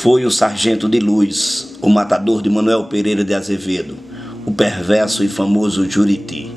foi o sargento de luz, o matador de Manuel Pereira de Azevedo, o perverso e famoso Juriti.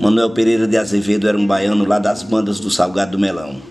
Manuel Pereira de Azevedo era um baiano lá das bandas do Salgado do Melão.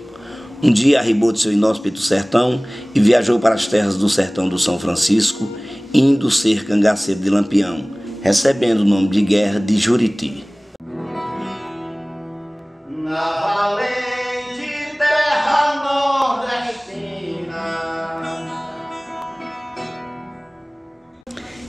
Um dia arribou de seu inóspito sertão e viajou para as terras do sertão do São Francisco, indo ser cangaceiro de Lampião, recebendo o nome de guerra de Juriti.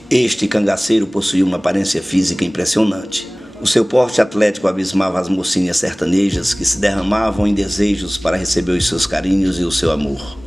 Este cangaceiro possuía uma aparência física impressionante. O seu porte atlético abismava as mocinhas sertanejas que se derramavam em desejos para receber os seus carinhos e o seu amor.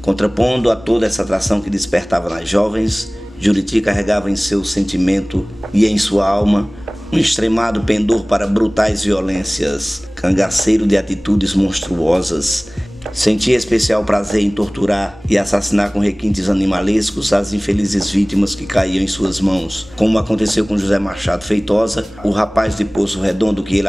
Contrapondo a toda essa atração que despertava nas jovens, Juriti carregava em seu sentimento e em sua alma um extremado pendor para brutais violências, cangaceiro de atitudes monstruosas, Sentia especial prazer em torturar e assassinar com requintes animalescos as infelizes vítimas que caíam em suas mãos, como aconteceu com José Machado Feitosa, o rapaz de Poço Redondo que ele,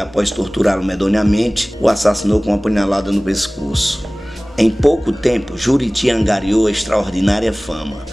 após torturá-lo medonhamente, o assassinou com uma punhalada no pescoço. Em pouco tempo, Juriti angariou extraordinária fama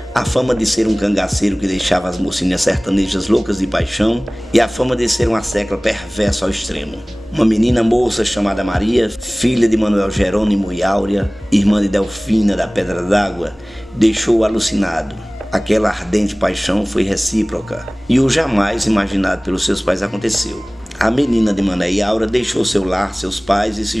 a fama de ser um cangaceiro que deixava as mocinhas sertanejas loucas de paixão e a fama de ser uma secla perversa ao extremo. Uma menina moça chamada Maria, filha de Manuel Jerônimo e Áurea, irmã de Delfina da Pedra d'Água, deixou-o alucinado. Aquela ardente paixão foi recíproca e o jamais imaginado pelos seus pais aconteceu. A menina de Mané e Aura deixou seu lar, seus pais e se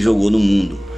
jogou no mundo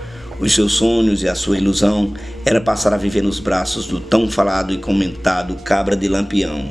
os seus sonhos e a sua ilusão era passar a viver nos braços do tão falado e comentado Cabra de Lampião.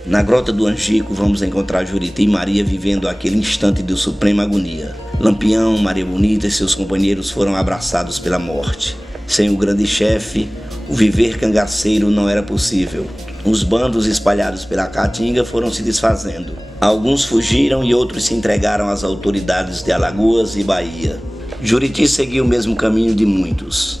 Na grota do Angico vamos encontrar Juriti e Maria vivendo aquele instante de suprema agonia. Lampião, Maria Bonita e seus companheiros foram abraçados pela morte. Sem o grande chefe, o viver cangaceiro não era possível. Os bandos espalhados pela Caatinga foram se desfazendo. Alguns fugiram e outros se entregaram às autoridades de Alagoas e Bahia. Juriti seguiu o mesmo caminho de muitos.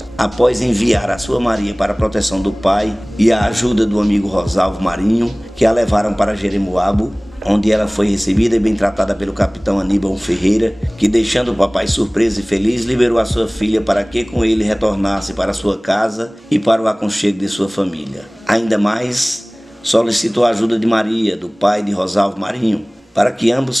Após enviar a sua Maria para a proteção do pai e a ajuda do amigo Rosalvo Marinho, que a levaram para Jeremoabo, onde ela foi recebida e bem tratada pelo capitão Aníbal Ferreira, que deixando o papai surpreso e feliz, liberou a sua filha para que com ele retornasse para sua casa e para o aconchego de sua família. Ainda mais, solicitou a ajuda de Maria, do pai de Rosalvo Marinho, para que ambos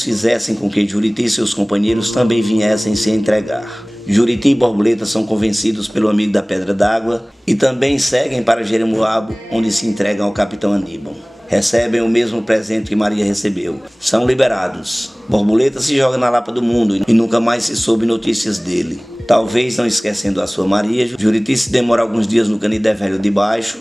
fizessem com que Juriti e seus companheiros também viessem se entregar. Juriti e Borboleta são convencidos pelo amigo da Pedra d'Água e também seguem para Jeremoabo, onde se entregam ao capitão Aníbal. Recebem o mesmo presente que Maria recebeu. São liberados. Borboleta se joga na lapa do mundo e nunca mais se soube notícias dele. Talvez não esquecendo a sua Maria, Juriti se demora alguns dias no Canidé Velho de Baixo,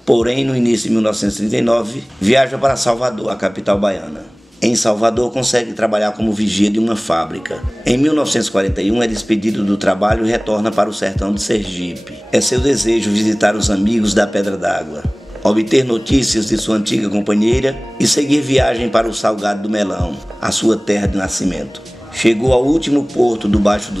porém no início de 1939 viaja para Salvador, a capital baiana. Em Salvador, consegue trabalhar como vigia de uma fábrica. Em 1941, é despedido do trabalho e retorna para o sertão de Sergipe. É seu desejo visitar os amigos da Pedra d'Água, obter notícias de sua antiga companheira e seguir viagem para o Salgado do Melão, a sua terra de nascimento. Chegou ao último porto do Baixo do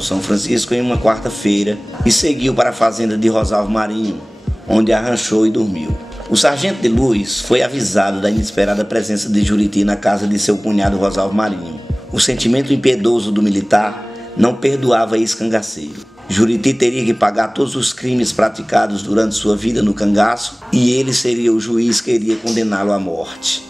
São Francisco em uma quarta-feira e seguiu para a fazenda de Rosalvo Marinho, onde arranchou e dormiu. O sargento de luz foi avisado da inesperada presença de Juriti na casa de seu cunhado Rosalvo Marinho. O sentimento impiedoso do militar não perdoava esse cangaceiro. Juriti teria que pagar todos os crimes praticados durante sua vida no cangaço e ele seria o juiz que iria condená-lo à morte.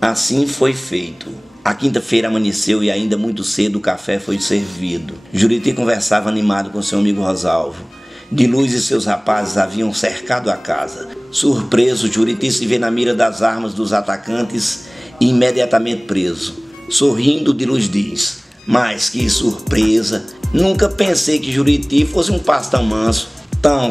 Assim foi feito. A quinta-feira amanheceu e ainda muito cedo o café foi servido. Juriti conversava animado com seu amigo Rosalvo. De luz e seus rapazes haviam cercado a casa. Surpreso, Juriti se vê na mira das armas dos atacantes e imediatamente preso. Sorrindo, de luz diz: Mas que surpresa! Nunca pensei que Juriti fosse um pastão manso, tão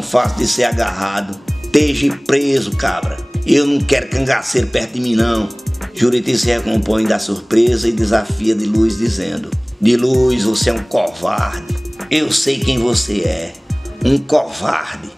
fácil de ser agarrado. Esteja preso, cabra. Eu não quero cangaceiro perto de mim, não. Juriti se recompõe da surpresa e desafia de luz, dizendo: De luz, você é um covarde. Eu sei quem você é um covarde.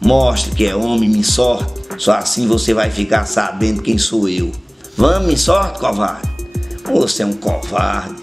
Mostre que é homem, me sorte. Só assim você vai ficar sabendo quem sou eu. Vamos, me sorte, covarde. Você é um covarde.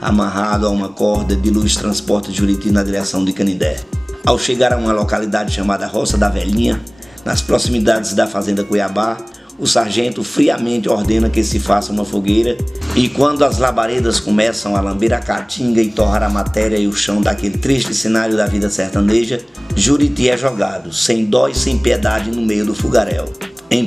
Amarrado a uma corda de luz transporta Juriti na direção de Canindé. Ao chegar a uma localidade chamada Roça da Velhinha, nas proximidades da fazenda Cuiabá, o sargento friamente ordena que se faça uma fogueira e quando as labaredas começam a lamber a caatinga e torrar a matéria e o chão daquele triste cenário da vida sertaneja, Juriti é jogado, sem dó e sem piedade, no meio do fogaréu. Em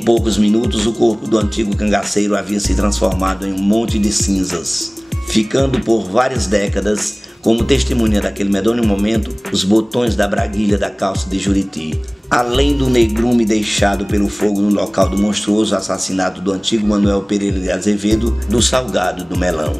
poucos minutos, o corpo do antigo cangaceiro havia se transformado em um monte de cinzas, ficando por várias décadas como testemunha daquele medonho momento os botões da braguilha da calça de Juriti, além do negrume deixado pelo fogo no local do monstruoso assassinato do antigo Manuel Pereira de Azevedo do Salgado do Melão.